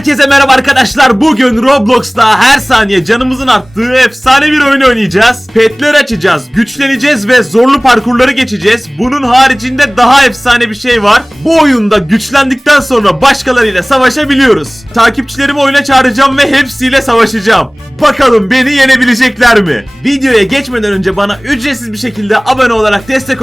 Herkese merhaba arkadaşlar. Bugün Roblox'ta her saniye canımızın arttığı efsane bir oyun oynayacağız. Petler açacağız, güçleneceğiz ve zorlu parkurları geçeceğiz. Bunun haricinde daha efsane bir şey var. Bu oyunda güçlendikten sonra başkalarıyla savaşabiliyoruz. Takipçilerimi oyuna çağıracağım ve hepsiyle savaşacağım. Bakalım beni yenebilecekler mi? Videoya geçmeden önce bana ücretsiz bir şekilde abone olarak destek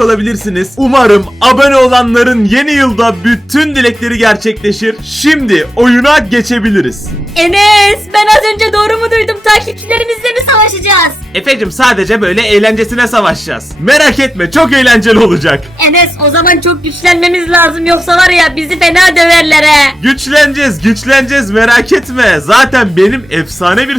olabilirsiniz. Umarım abone olanların yeni yılda bütün dilekleri gerçekleşir. Şimdi oyuna geçebiliriz. Enes ben az önce doğru mu duydum takipçilerimizle mi savaşacağız? Efecim sadece böyle eğlencesine savaşacağız. Merak etme çok eğlenceli olacak. Enes o zaman çok güçlenmemiz lazım yoksa var ya bizi fena döverler he. Güçleneceğiz güçleneceğiz merak etme. Zaten benim efsane bir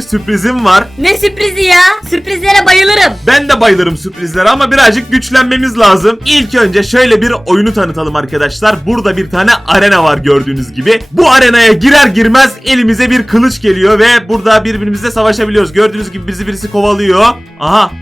sürprizim var. Ne sürprizi ya? Sürprizlere bayılırım. Ben de bayılırım sürprizlere ama birazcık güçlenmemiz lazım. İlk önce şöyle bir oyunu tanıtalım arkadaşlar. Burada bir tane arena var gördüğünüz gibi. Bu arenaya girer girmez elimize bir kılıç geliyor ve burada birbirimizle savaşabiliyoruz. Gördüğünüz gibi bizi birisi kovalıyor. Aha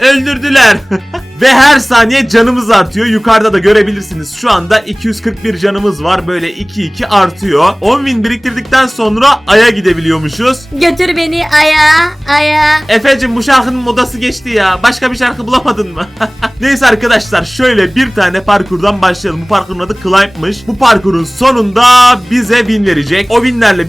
öldürdüler. Ve her saniye canımız artıyor. Yukarıda da görebilirsiniz. Şu anda 241 canımız var. Böyle 2-2 artıyor. 10.000 biriktirdikten sonra Ay'a gidebiliyormuşuz. Götür beni aya aya. Efecim bu şarkının modası geçti ya. Başka bir şarkı bulamadın mı? Neyse arkadaşlar şöyle bir tane parkurdan başlayalım. Bu parkurun adı Climb'mış. Bu parkurun sonunda bize win verecek. O winlerle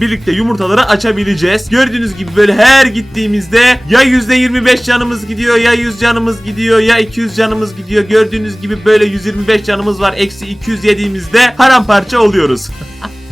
birlikte yumurtaları açabileceğiz. Gördüğünüz gibi böyle her gittiğimizde ya %25 canımız gidiyor ya 100 canımız gidiyor ya 200 canımız gidiyor. Gördüğünüz gibi böyle 125 canımız var. Eksi 200 yediğimizde paramparça oluyoruz.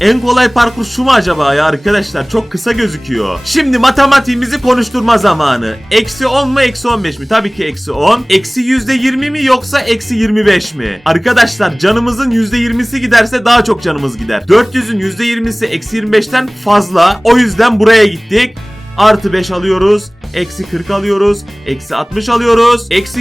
En kolay parkur şu mu acaba ya arkadaşlar? Çok kısa gözüküyor. Şimdi matematiğimizi konuşturma zamanı. Eksi 10 mu eksi 15 mi? Tabii ki eksi 10. Eksi %20 mi yoksa eksi 25 mi? Arkadaşlar canımızın %20'si giderse daha çok canımız gider. 400'ün %20'si eksi 25'ten fazla. O yüzden buraya gittik. Artı 5 alıyoruz. Eksi 40 alıyoruz. Eksi 60 alıyoruz. Eksi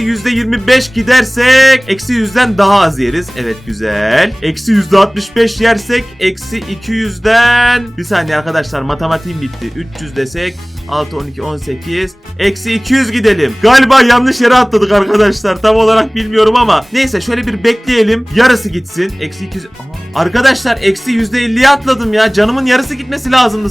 %25 gidersek eksi 100'den daha az yeriz. Evet güzel. Eksi %65 yersek eksi 200'den bir saniye arkadaşlar matematiğim bitti. 300 desek 6, 12, 18. Eksi 200 gidelim. Galiba yanlış yere atladık arkadaşlar. Tam olarak bilmiyorum ama. Neyse şöyle bir bekleyelim. Yarısı gitsin. Eksi 200. Aa, arkadaşlar eksi %50'ye atladım ya. Canımın yarısı gitmesi lazımdı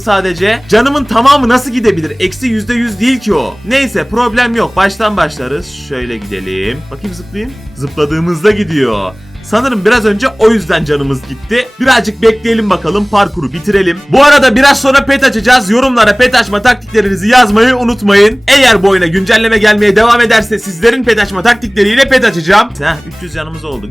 sadece. Canımın tamamı nasıl gidebilir? Eksi %100 değil ki o. Neyse problem yok. Baştan başlarız. Şöyle gidelim. Bakayım zıplayayım. Zıpladığımızda gidiyor. Sanırım biraz önce o yüzden canımız gitti. Birazcık bekleyelim bakalım parkuru bitirelim. Bu arada biraz sonra pet açacağız. Yorumlara pet açma taktiklerinizi yazmayı unutmayın. Eğer bu oyuna güncelleme gelmeye devam ederse sizlerin pet açma taktikleriyle pet açacağım. Heh 300 canımız oldu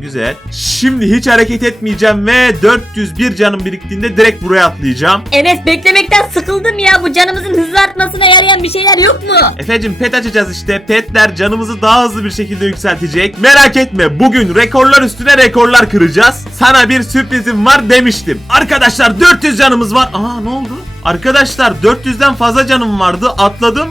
güzel. Şimdi hiç hareket etmeyeceğim ve 401 canım biriktiğinde direkt buraya atlayacağım. Enes beklemekten sıkıldım ya bu canımızın hızlı artmasına yarayan bir şeyler yok mu? Efecim pet açacağız işte. Petler canımızı daha hızlı bir şekilde yükseltecek. Merak etme bugün rekorlar üstüne rekorlar kıracağız. Sana bir sürprizim var demiştim. Arkadaşlar 400 canımız var. Aa ne oldu? Arkadaşlar 400'den fazla canım vardı atladım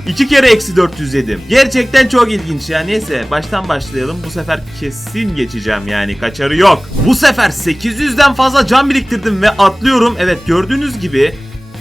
2 kere eksi 400 yedim Gerçekten çok ilginç ya neyse baştan başlayalım bu sefer kesin geçeceğim yani kaçarı yok Bu sefer 800'den fazla can biriktirdim ve atlıyorum evet gördüğünüz gibi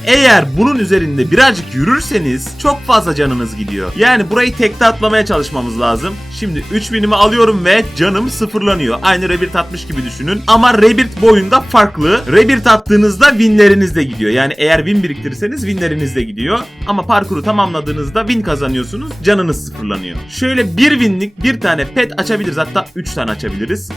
eğer bunun üzerinde birazcık yürürseniz çok fazla canınız gidiyor. Yani burayı tekte atlamaya çalışmamız lazım. Şimdi 3000'imi alıyorum ve canım sıfırlanıyor. Aynı Rebirth atmış gibi düşünün. Ama Rebirth boyunda farklı. Rebirth attığınızda winleriniz de gidiyor. Yani eğer win biriktirirseniz winleriniz de gidiyor. Ama parkuru tamamladığınızda win kazanıyorsunuz. Canınız sıfırlanıyor. Şöyle bir winlik bir tane pet açabiliriz. Hatta 3 tane açabiliriz.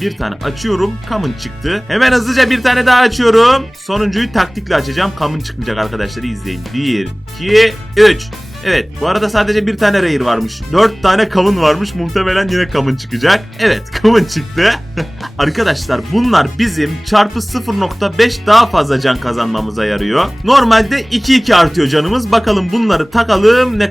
Bir tane açıyorum. Common çıktı. Hemen hızlıca bir tane daha açıyorum. Sonuncuyu taktikle açacağım. Common çıkmayacak arkadaşlar izleyin. 1, 2, 3. Evet bu arada sadece bir tane rare varmış. 4 tane common varmış. Muhtemelen yine common çıkacak. Evet common çıktı. Arkadaşlar bunlar bizim çarpı 0.5 daha fazla can kazanmamıza yarıyor. Normalde 2-2 artıyor canımız. Bakalım bunları takalım ne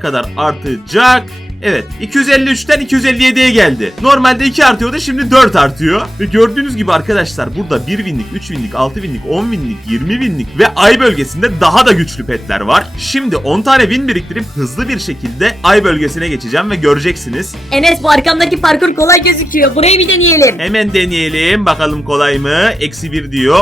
kadar artacak. Evet 253'ten 257'ye geldi. Normalde 2 artıyordu şimdi 4 artıyor. Ve gördüğünüz gibi arkadaşlar burada 1 winlik, 3 winlik, 6 winlik, 10 winlik, 20 winlik ve ay bölgesinde daha da güçlü petler var. Şimdi 10 tane win biriktirip hızlı bir şekilde ay bölgesine geçeceğim ve göreceksiniz. Enes bu arkamdaki parkur kolay gözüküyor burayı bir deneyelim. Hemen deneyelim bakalım kolay mı? Eksi 1 diyor.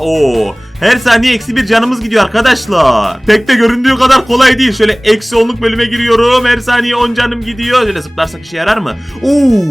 Oo. Her saniye eksi bir canımız gidiyor arkadaşlar. Pek de göründüğü kadar kolay değil. Şöyle eksi onluk bölüme giriyorum. Her saniye 10 canım gidiyor. Öyle zıplarsak işe yarar mı? Oo,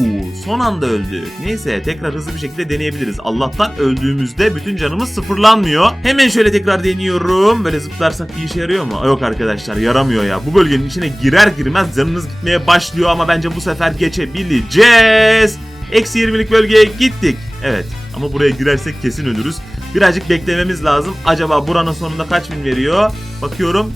son anda öldük. Neyse tekrar hızlı bir şekilde deneyebiliriz. Allah'tan öldüğümüzde bütün canımız sıfırlanmıyor. Hemen şöyle tekrar deniyorum. Böyle zıplarsak bir işe yarıyor mu? Yok arkadaşlar yaramıyor ya. Bu bölgenin içine girer girmez canınız gitmeye başlıyor ama bence bu sefer geçebileceğiz. Eksi 20'lik bölgeye gittik. Evet ama buraya girersek kesin ölürüz. Birazcık beklememiz lazım. Acaba buranın sonunda kaç bin veriyor? Bakıyorum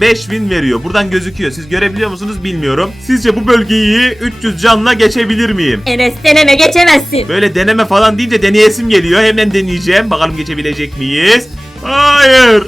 5000 veriyor. Buradan gözüküyor. Siz görebiliyor musunuz bilmiyorum. Sizce bu bölgeyi 300 canla geçebilir miyim? Enes deneme geçemezsin. Böyle deneme falan deyince deneyesim geliyor. Hemen deneyeceğim. Bakalım geçebilecek miyiz? Hayır.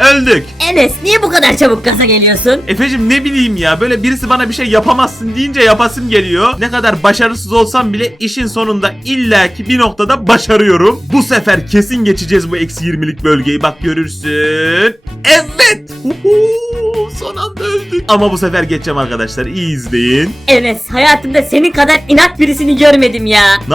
Öldük. Enes niye bu kadar çabuk gaza geliyorsun? Efecim ne bileyim ya böyle birisi bana bir şey yapamazsın deyince yapasım geliyor. Ne kadar başarısız olsam bile işin sonunda illaki bir noktada başarıyorum. Bu sefer kesin geçeceğiz bu eksi 20'lik bölgeyi bak görürsün. Evet. Uhu, son anda öldük. Ama bu sefer geçeceğim arkadaşlar iyi izleyin. Enes hayatımda senin kadar inat birisini görmedim ya. Ne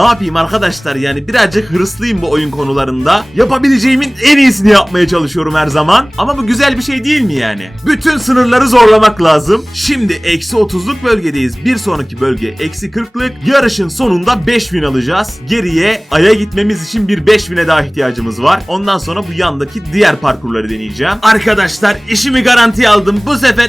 yapayım arkadaşlar yani birazcık hırslıyım bu oyun konularında. Yapabileceğimin en iyisini yapmaya çalışıyorum her zaman. Ama bu güzel bir şey değil mi yani? Bütün sınırları zorlamak lazım. Şimdi eksi 30'luk bölgedeyiz. Bir sonraki bölge eksi 40'lık. Yarışın sonunda 5000 alacağız. Geriye Ay'a gitmemiz için bir 5000'e daha ihtiyacımız var. Ondan sonra bu yandaki diğer parkurları deneyeceğim. Arkadaşlar işimi garantiye aldım. Bu sefer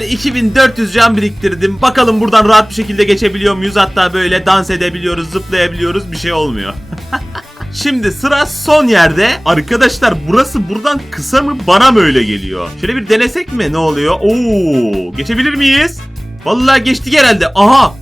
2400 can biriktirdim. Bakalım buradan rahat bir şekilde geçebiliyor muyuz? Hatta böyle dans edebiliyoruz, zıplayabiliyoruz. Bir şey olmuyor. Şimdi sıra son yerde. Arkadaşlar burası buradan kısa mı bana mı öyle geliyor? Şöyle bir denesek mi ne oluyor? Oo, geçebilir miyiz? Vallahi geçtik herhalde. Aha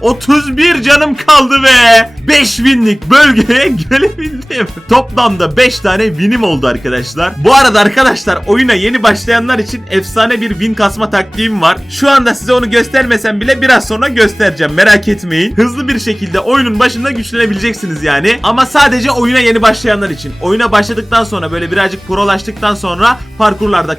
31 canım kaldı be. 5000'lik bölgeye gelebildim. Toplamda 5 tane winim oldu arkadaşlar. Bu arada arkadaşlar oyuna yeni başlayanlar için efsane bir win kasma taktiğim var. Şu anda size onu göstermesem bile biraz sonra göstereceğim. Merak etmeyin. Hızlı bir şekilde oyunun başında güçlenebileceksiniz yani. Ama sadece oyuna yeni başlayanlar için. Oyuna başladıktan sonra böyle birazcık prolaştıktan sonra parkurlarda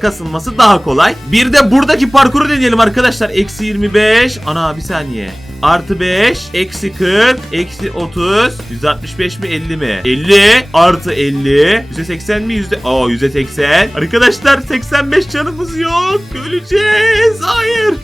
kasılması daha kolay. Bir de buradaki parkuru deneyelim arkadaşlar. Eksi 25. Ana bir saniye. Artı 5, eksi 40, eksi 30, 165 mi 50 mi? 50 artı 50, %80 mi yüzde? Aa %80. Arkadaşlar 85 canımız yok. Öleceğiz. Hayır.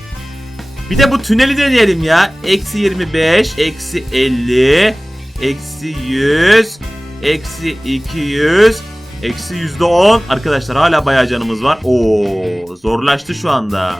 Bir de bu tüneli deneyelim ya. Eksi 25, eksi 50, eksi 100, eksi 200, eksi %10. Arkadaşlar hala bayağı canımız var. Oo zorlaştı şu anda.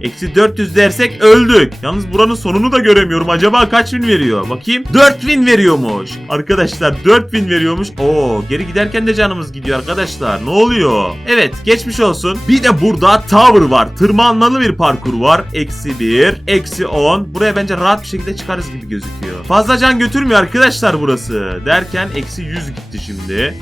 Eksi 400 dersek öldük. Yalnız buranın sonunu da göremiyorum. Acaba kaç bin veriyor? Bakayım. 4000 veriyormuş. Arkadaşlar 4000 veriyormuş. Oo geri giderken de canımız gidiyor arkadaşlar. Ne oluyor? Evet geçmiş olsun. Bir de burada tower var. Tırmanmalı bir parkur var. Eksi 1. Eksi 10. Buraya bence rahat bir şekilde çıkarız gibi gözüküyor. Fazla can götürmüyor arkadaşlar burası. Derken eksi 100 gitti şimdi.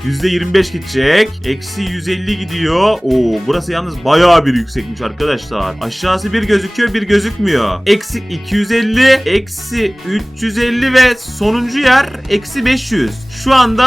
%25 gidecek. Eksi 150 gidiyor. Oo burası yalnız bayağı bir yüksekmiş arkadaşlar. Aşağısı bir gözüküyor bir gözükmüyor. Eksi 250, eksi 350 ve sonuncu yer eksi 500. Şu anda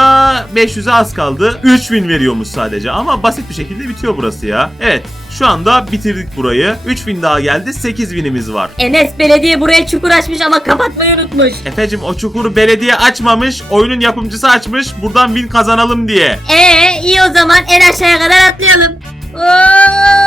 500'e az kaldı. 3000 veriyormuş sadece ama basit bir şekilde bitiyor burası ya. Evet şu anda bitirdik burayı. 3000 daha geldi 8000'imiz var. Enes belediye buraya çukur açmış ama kapatmayı unutmuş. Efecim o çukuru belediye açmamış, oyunun yapımcısı açmış. Buradan win kazanalım diye. Ee iyi o zaman en aşağıya kadar atlayalım. Oo!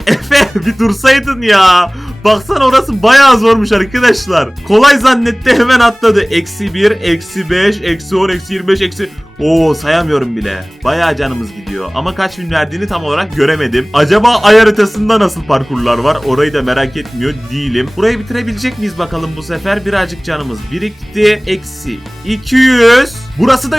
Efe bir dursaydın ya. Baksana orası bayağı zormuş arkadaşlar. Kolay zannetti hemen atladı. Eksi 1, eksi 5, eksi 10, eksi 25, eksi... Oo sayamıyorum bile. Bayağı canımız gidiyor. Ama kaç bin verdiğini tam olarak göremedim. Acaba ay haritasında nasıl parkurlar var? Orayı da merak etmiyor değilim. Burayı bitirebilecek miyiz bakalım bu sefer? Birazcık canımız birikti. Eksi 200. Burası da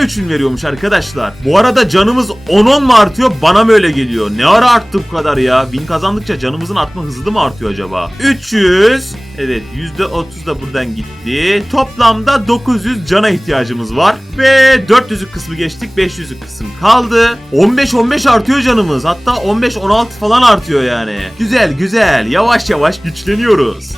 3000 veriyormuş arkadaşlar. Bu arada canımız 10-10 mu artıyor? Bana mı öyle geliyor? Ne ara arttı bu kadar ya? Bin kazandıkça canımızın artma hızı mı artıyor acaba? 300. Evet %30 da buradan gitti. Toplamda 900 cana ihtiyacımız var. Ve 400'lük kısmı geçtik. 500'lük kısım kaldı. 15-15 artıyor canımız. Hatta 15-16 falan artıyor yani. Güzel güzel. Yavaş yavaş güçleniyoruz.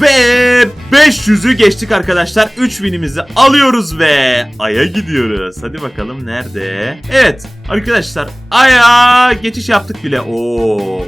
Ve 500'ü geçtik arkadaşlar. 3000'imizi alıyoruz ve Ay'a gidiyoruz. Hadi bakalım nerede? Evet arkadaşlar Ay'a geçiş yaptık bile. Oo.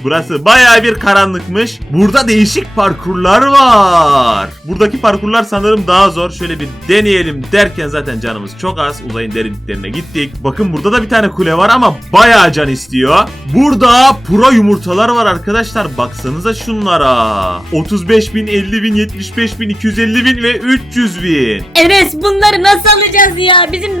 Burası baya bir karanlıkmış. Burada değişik parkurlar var. Buradaki parkurlar sanırım daha zor. Şöyle bir deneyelim derken zaten canımız çok az. Uzayın derinliklerine gittik. Bakın burada da bir tane kule var ama baya can istiyor. Burada pura yumurtalar var arkadaşlar. Baksanıza şunlara. 35 bin, 50 bin, 75 bin, 250 bin ve 300 bin. Enes bunları nasıl alacağız ya? Bizim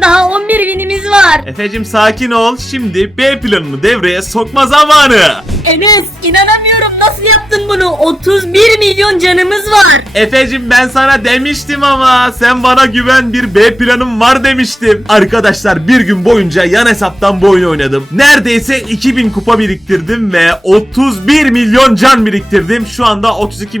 daha 11 binimiz var. Efecim sakin ol. Şimdi B planını devreye sokma zamanı. Enes inanamıyorum nasıl yaptın bunu? 31 milyon canımız var. Efecim ben sana demiştim ama sen bana güven bir B planım var demiştim. Arkadaşlar bir gün boyunca yan hesaptan bu oyunu oynadım. Neredeyse 2000 kupa biriktirdim ve 31 milyon can biriktirdim. Şu anda 32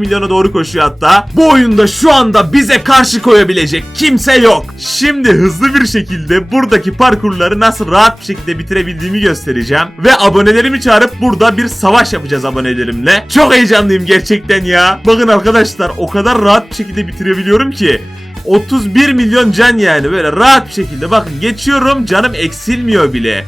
milyona doğru koşuyor hatta. Bu oyunda şu anda bize karşı koyabilecek kimse yok. Şimdi hızlı bir şekilde buradaki parkurları nasıl rahat bir şekilde bitirebildiğimi göstereceğim. Ve abonelerimi çağırıp burada bir savaş yapacağız abonelerimle. Çok heyecanlıyım gerçekten ya. Bakın arkadaşlar o kadar rahat bir şekilde bitirebiliyorum ki. 31 milyon can yani böyle rahat bir şekilde bakın geçiyorum canım eksilmiyor bile.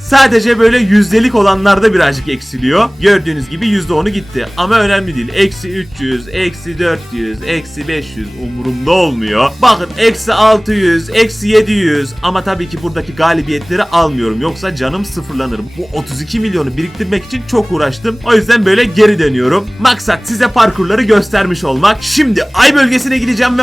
Sadece böyle yüzdelik olanlarda birazcık eksiliyor. Gördüğünüz gibi %10'u gitti ama önemli değil. Eksi 300, eksi 400, eksi 500 umurumda olmuyor. Bakın eksi 600, eksi 700 ama tabii ki buradaki galibiyetleri almıyorum yoksa canım sıfırlanır. Bu 32 milyonu biriktirmek için çok uğraştım. O yüzden böyle geri dönüyorum. Maksat size parkurları göstermiş olmak. Şimdi ay bölgesine gideceğim ve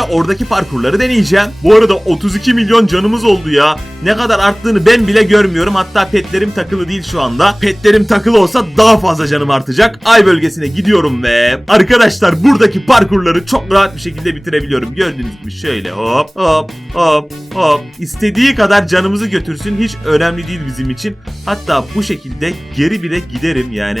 oradaki parkurları deneyeceğim. Bu arada 32 milyon canımız oldu ya. Ne kadar arttığını ben bile görmüyorum. Hatta petlerim takılı değil şu anda. Petlerim takılı olsa daha fazla canım artacak. Ay bölgesine gidiyorum ve arkadaşlar buradaki parkurları çok rahat bir şekilde bitirebiliyorum. Gördüğünüz gibi şöyle hop hop hop hop. İstediği kadar canımızı götürsün hiç önemli değil bizim için. Hatta bu şekilde geri bile giderim yani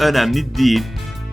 önemli değil.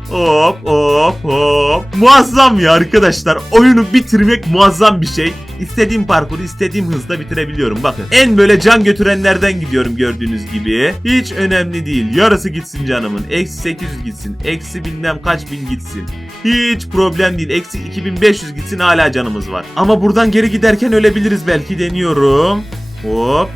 Hop hop hop. Muazzam ya arkadaşlar. Oyunu bitirmek muazzam bir şey. İstediğim parkuru istediğim hızda bitirebiliyorum. Bakın en böyle can götürenlerden gidiyorum gördüğünüz gibi. Hiç önemli değil. Yarısı gitsin canımın. Eksi 800 gitsin. Eksi bilmem kaç bin gitsin. Hiç problem değil. Eksi 2500 gitsin hala canımız var. Ama buradan geri giderken ölebiliriz belki deniyorum. Hop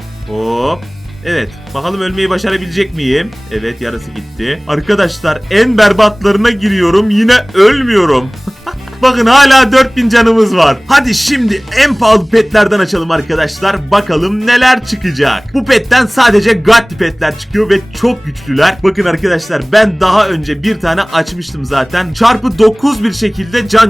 hop. Evet. Bakalım ölmeyi başarabilecek miyim? Evet yarısı gitti. Arkadaşlar en berbatlarına giriyorum. Yine ölmüyorum. Bakın hala 4000 canımız var. Hadi şimdi en pahalı petlerden açalım arkadaşlar. Bakalım neler çıkacak. Bu petten sadece Gatti petler çıkıyor ve çok güçlüler. Bakın arkadaşlar ben daha önce bir tane açmıştım zaten. Çarpı 9 bir şekilde can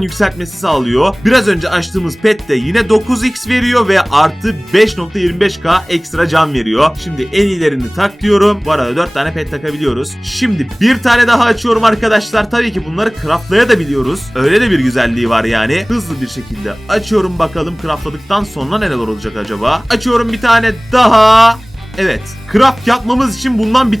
yükseltmesi sağlıyor. Biraz önce açtığımız pet de yine 9x veriyor ve artı 5.25k ekstra can veriyor. Şimdi en iyilerini tak diyorum. Bu arada 4 tane pet takabiliyoruz. Şimdi bir tane daha açıyorum arkadaşlar. Tabii ki bunları craftlayabiliyoruz. Öyle de bir güzelliği var yani. Hızlı bir şekilde açıyorum bakalım craftladıktan sonra neler olacak acaba. Açıyorum bir tane daha. Evet. Craft yapmamız için bundan bir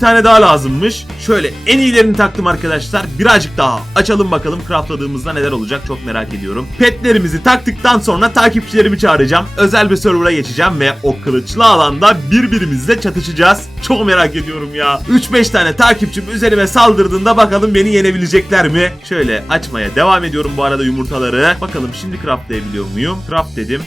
tane daha lazımmış. Şöyle en iyilerini taktım arkadaşlar. Birazcık daha açalım bakalım craftladığımızda neler olacak çok merak ediyorum. Petlerimizi taktıktan sonra takipçilerimi çağıracağım. Özel bir server'a geçeceğim ve o kılıçlı alanda birbirimizle çatışacağız. Çok merak ediyorum ya. 3-5 tane takipçim üzerime saldırdığında bakalım beni yenebilecekler mi? Şöyle açmaya devam ediyorum bu arada yumurtaları. Bakalım şimdi craftlayabiliyor muyum? Craft dedim.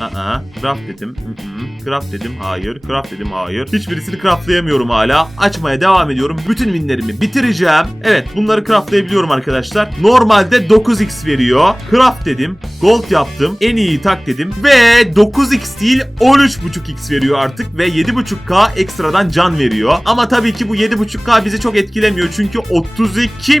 Aa, craft dedim. Hı hı. Craft dedim. Hayır. Craft dedim. Hayır. Hiçbirisini craftlayamıyorum hala. Açmaya devam ediyorum. Bütün winlerimi bitireceğim. Evet bunları craftlayabiliyorum arkadaşlar. Normalde 9x veriyor. Craft dedim. Gold yaptım. En iyi tak dedim. Ve 9x değil 13.5x veriyor artık. Ve 7.5k ekstradan can veriyor. Ama tabii ki bu 7.5k bizi çok etkilemiyor. Çünkü 32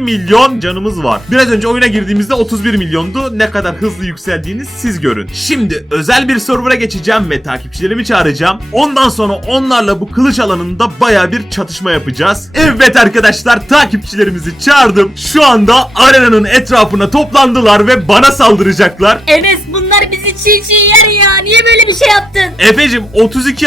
milyon canımız var. Biraz önce oyuna girdiğimizde 31 milyondu. Ne kadar hızlı yükseldiğini siz görün. Şimdi özel bir server'a geçeceğim ve takipçilerimi çağıracağım. Ondan sonra onlarla bu kılıç alanında baya bir çatışma yapacağız. Evet arkadaşlar takipçilerimizi çağırdım. Şu anda arenanın etrafına toplandılar ve bana saldıracaklar. Enes bunlar bizi çiğ çiğ yer ya. Niye böyle bir şey yaptın? Efecim 32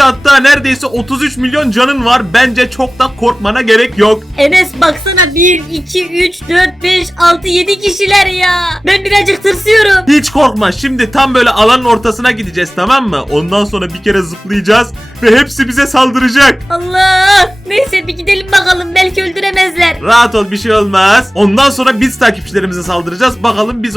hatta neredeyse 33 milyon canın var. Bence çok da korkmana gerek yok. Enes baksana 1, 2, 3, 4, 5, 6, 7 kişiler ya. Ben birazcık tırsıyorum. Hiç korkma. Şimdi tam böyle alanın ortasına gideceğiz tamam mı? Ondan sonra bir kere zıplayacağız ve hepsi bize saldıracak. Allah. Neyse bir gidelim bakalım belki öldüremezler. Rahat ol bir şey olmaz. Ondan sonra biz takipçilerimize saldıracağız. Bakalım biz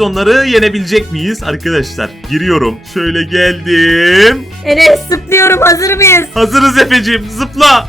onları yenebilecek miyiz arkadaşlar? Giriyorum. Şöyle geldim. Enes zıplıyorum hazır mıyız? Hazırız Efe'cim zıpla.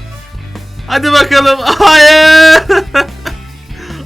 Hadi bakalım. Hayır.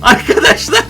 Arkadaşlar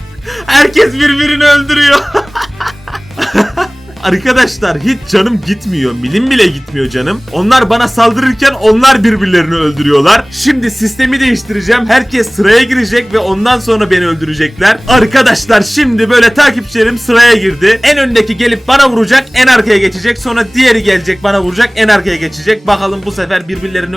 herkes birbirini öldürüyor. Arkadaşlar hiç canım gitmiyor. Milim bile gitmiyor canım. Onlar bana saldırırken onlar birbirlerini öldürüyorlar. Şimdi sistemi değiştireceğim. Herkes sıraya girecek ve ondan sonra beni öldürecekler. Arkadaşlar şimdi böyle takipçilerim sıraya girdi. En öndeki gelip bana vuracak, en arkaya geçecek. Sonra diğeri gelecek bana vuracak, en arkaya geçecek. Bakalım bu sefer birbirlerini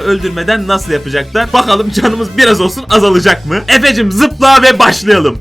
öldürmeden nasıl yapacaklar? Bakalım canımız biraz olsun azalacak mı? Efecim zıpla ve başlayalım.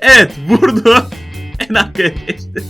Evet vurdu. En arkaya geçti.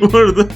Vurdu.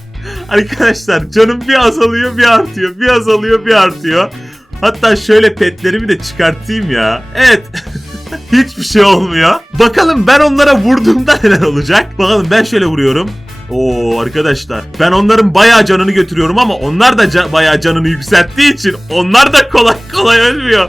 Arkadaşlar canım bir azalıyor bir artıyor. Bir azalıyor bir artıyor. Hatta şöyle petlerimi de çıkartayım ya. Evet. Hiçbir şey olmuyor. Bakalım ben onlara vurduğumda neler olacak. Bakalım ben şöyle vuruyorum. Oo arkadaşlar ben onların bayağı canını götürüyorum ama onlar da ca- bayağı canını yükselttiği için onlar da kolay kolay ölmüyor.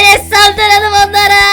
Evet saldıralım onlara.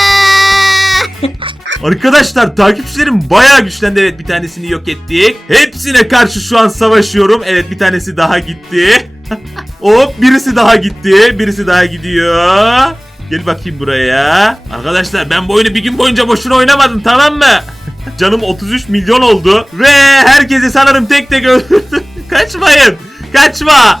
Arkadaşlar takipçilerim bayağı güçlendi. Evet bir tanesini yok ettik. Hepsine karşı şu an savaşıyorum. Evet bir tanesi daha gitti. Hop birisi daha gitti. Birisi daha gidiyor. Gel bakayım buraya. Arkadaşlar ben bu oyunu bir gün boyunca boşuna oynamadım tamam mı? Canım 33 milyon oldu. Ve herkesi sanırım tek tek öldürdüm. Kaçmayın. Kaçma.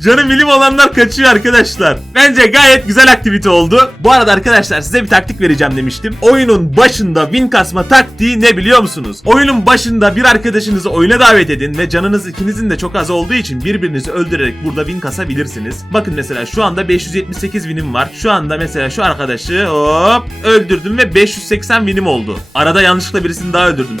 Canı milim olanlar kaçıyor arkadaşlar. Bence gayet güzel aktivite oldu. Bu arada arkadaşlar size bir taktik vereceğim demiştim. Oyunun başında win kasma taktiği ne biliyor musunuz? Oyunun başında bir arkadaşınızı oyuna davet edin ve canınız ikinizin de çok az olduğu için birbirinizi öldürerek burada win kasabilirsiniz. Bakın mesela şu anda 578 winim var. Şu anda mesela şu arkadaşı hop öldürdüm ve 580 winim oldu. Arada yanlışlıkla birisini daha öldürdüm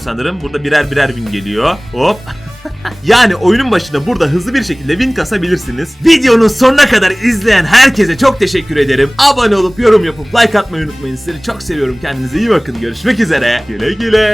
sanırım. Burada birer birer win geliyor. Hop yani oyunun başında burada hızlı bir şekilde win kasabilirsiniz. Videonun sonuna kadar izleyen herkese çok teşekkür ederim. Abone olup yorum yapıp like atmayı unutmayın. Sizleri çok seviyorum. Kendinize iyi bakın. Görüşmek üzere. Güle güle.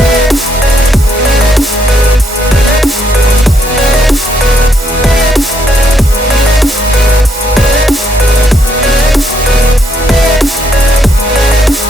Hey!